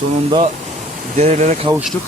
Sonunda derelere kavuştuk.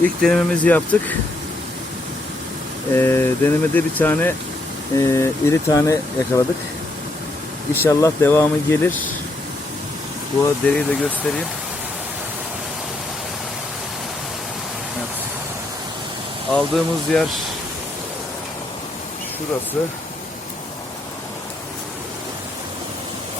İlk denememizi yaptık. Ee, denemede bir tane e, iri tane yakaladık. İnşallah devamı gelir. Bu dereyi de göstereyim. Evet. Aldığımız yer şurası.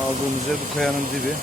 Aldığımız yer bu kayanın dibi.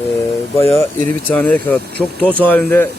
Ee, bayağı iri bir tane yakaladık. Çok toz halinde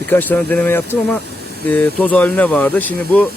birkaç tane deneme yaptım ama e, toz halinde vardı. Şimdi bu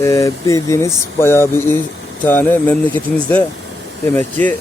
e, bildiğiniz bayağı bir iri tane memleketimizde demek ki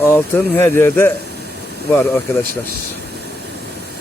altın her yerde var arkadaşlar.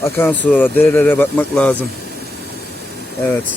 Akan sulara, derelere bakmak lazım. Evet.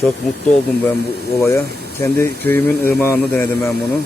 Çok mutlu oldum ben bu olaya. Kendi köyümün ırmağında denedim ben bunu.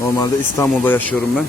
Normalde İstanbul'da yaşıyorum ben.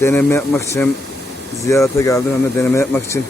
Deneme yapmak için hem ziyarete geldim hem de deneme yapmak için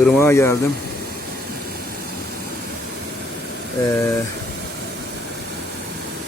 ırmağa geldim. Ee,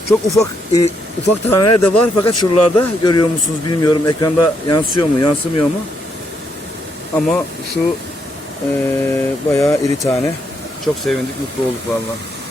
çok ufak e, ufak taneler de var fakat şuralarda görüyor musunuz bilmiyorum ekranda yansıyor mu yansımıyor mu ama şu e, bayağı iri tane çok sevindik mutlu olduk vallahi.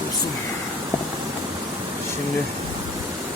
Dursun. Şimdi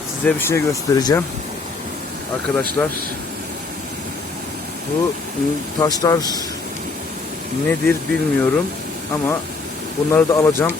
size bir şey göstereceğim. Arkadaşlar bu taşlar nedir bilmiyorum ama bunları da alacağım.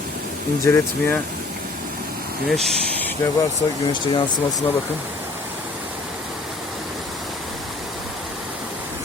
İnceletmeye. Güneş ne varsa güneşte yansımasına bakın.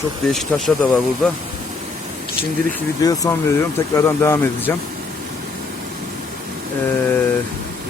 Çok değişik taşlar da var burada. Şimdilik videoya son veriyorum. Tekrardan devam edeceğim ee,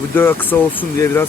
video kısa olsun diye biraz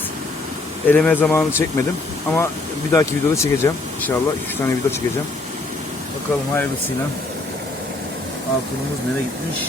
eleme zamanı çekmedim. Ama bir dahaki videoda çekeceğim. İnşallah 3 tane video çekeceğim. Bakalım hayırlısıyla. Altınımız nereye gitmiş?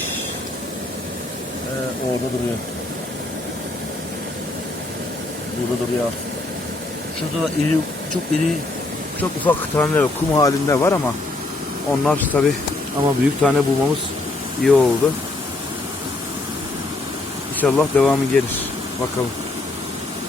Ee, orada duruyor. Burada duruyor. Şurada da iri çok iri çok ufak taneler kum halinde var ama onlar tabi ama büyük tane bulmamız iyi oldu İnşallah devamı gelir. Bakalım.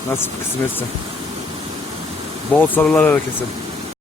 Nasip kısmetse. Bol sarılar herkese